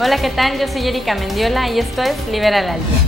Hola, ¿qué tal? Yo soy Erika Mendiola y esto es Liberal al Día.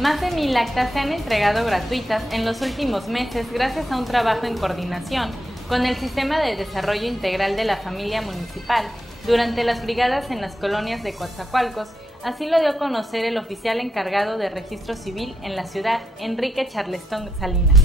Más de mil actas se han entregado gratuitas en los últimos meses gracias a un trabajo en coordinación con el Sistema de Desarrollo Integral de la Familia Municipal durante las brigadas en las colonias de Coatzacoalcos, así lo dio a conocer el oficial encargado de registro civil en la ciudad, Enrique Charleston Salinas.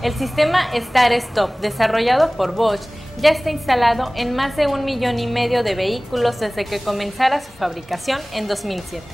El sistema Star Stop, desarrollado por Bosch, ya está instalado en más de un millón y medio de vehículos desde que comenzara su fabricación en 2007.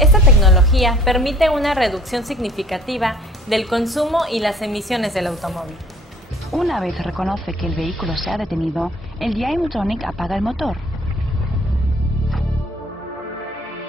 Esta tecnología permite una reducción significativa del consumo y las emisiones del automóvil. Una vez reconoce que el vehículo se ha detenido, el DI apaga el motor.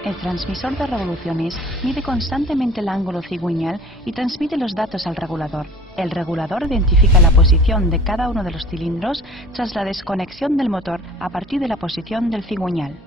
El transmisor de revoluciones mide constantemente el ángulo cigüeñal y transmite los datos al regulador. El regulador identifica la posición de cada uno de los cilindros tras la desconexión del motor a partir de la posición del cigüeñal.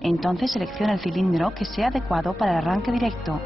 Entonces selecciona el cilindro que sea adecuado para el arranque directo.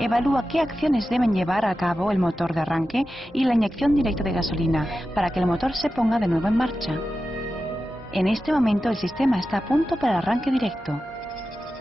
Evalúa qué acciones deben llevar a cabo el motor de arranque y la inyección directa de gasolina para que el motor se ponga de nuevo en marcha. En este momento el sistema está a punto para el arranque directo.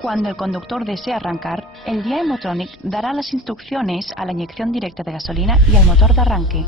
Cuando el conductor desee arrancar, el DI Motronic dará las instrucciones a la inyección directa de gasolina y al motor de arranque.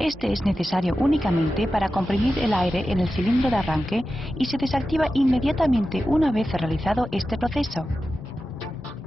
Este es necesario únicamente para comprimir el aire en el cilindro de arranque y se desactiva inmediatamente una vez realizado este proceso.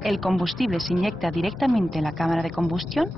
El combustible se inyecta directamente en la cámara de combustión.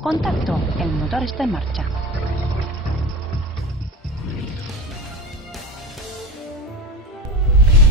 Contacto, el motor está en marcha.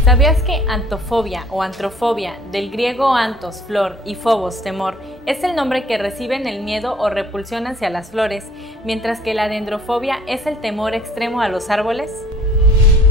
¿Sabías que antofobia o antrofobia, del griego antos, flor, y phobos, temor, es el nombre que reciben el miedo o repulsión hacia las flores, mientras que la dendrofobia es el temor extremo a los árboles?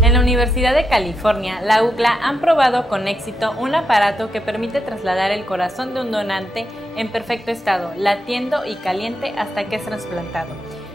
En la Universidad de California, la UCLA han probado con éxito un aparato que permite trasladar el corazón de un donante en perfecto estado, latiendo y caliente hasta que es trasplantado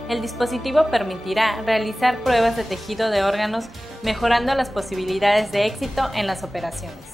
el dispositivo permitirá realizar pruebas de tejido de órganos mejorando las posibilidades de éxito en las operaciones.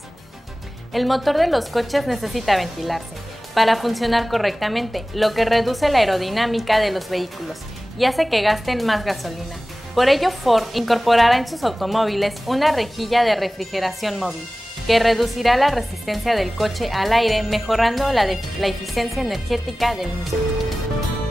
El motor de los coches necesita ventilarse para funcionar correctamente, lo que reduce la aerodinámica de los vehículos y hace que gasten más gasolina. Por ello, Ford incorporará en sus automóviles una rejilla de refrigeración móvil que reducirá la resistencia del coche al aire, mejorando la, la eficiencia energética del mismo.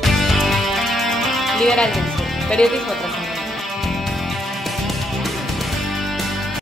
Liberal del Sur, periodismo trascendente.